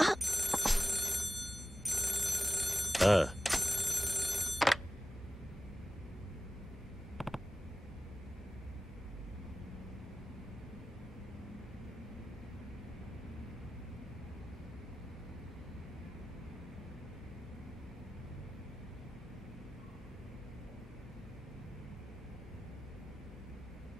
あ。あ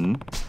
Mhm.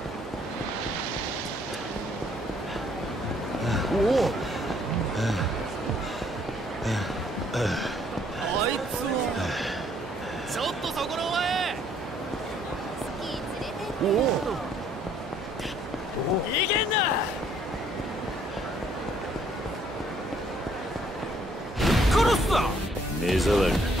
Here's a.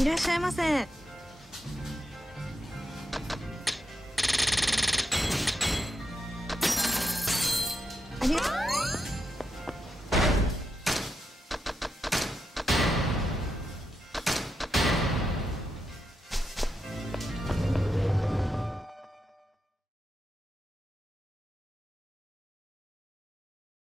いらっしゃいませ。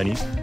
journeys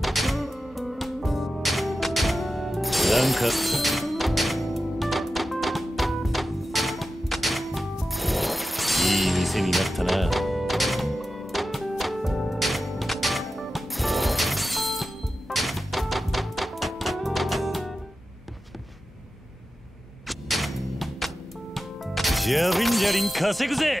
リン稼ぐぜ。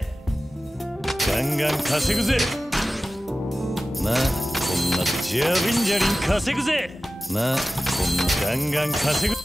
ガンガン稼ぐぜ。まあこんなジャビンジャリン稼ぐぜ。まあこんなガンガン稼ぐ。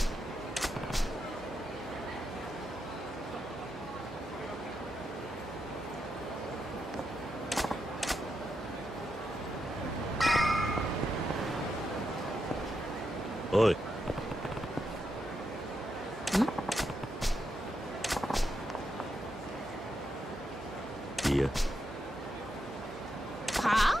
哈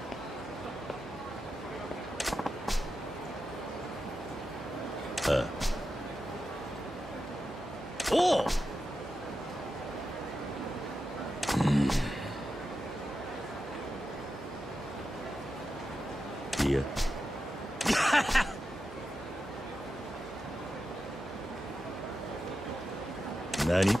何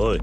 Ой.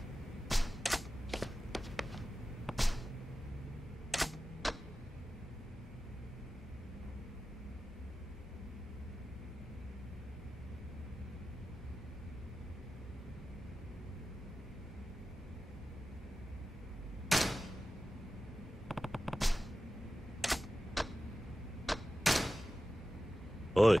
おい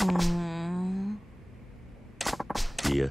うんいや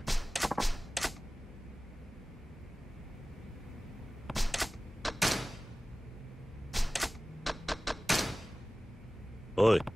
おい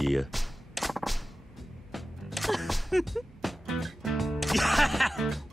yeah. yeah.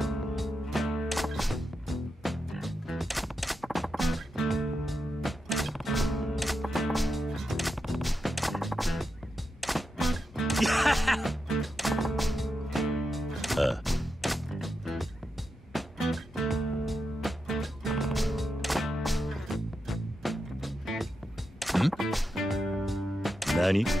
Ernie.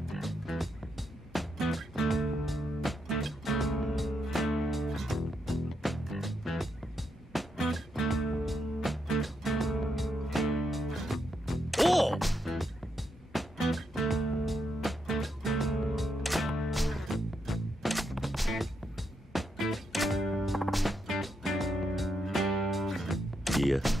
Media.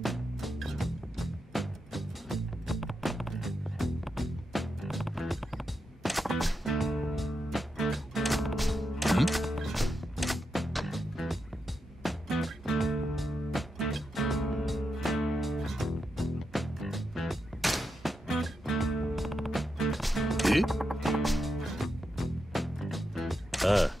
Uh.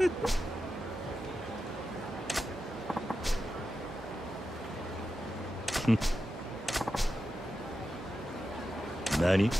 何？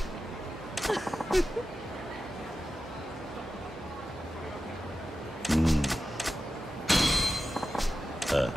うん。あ。あ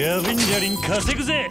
やびンジャリン稼ぐぜ。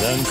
なん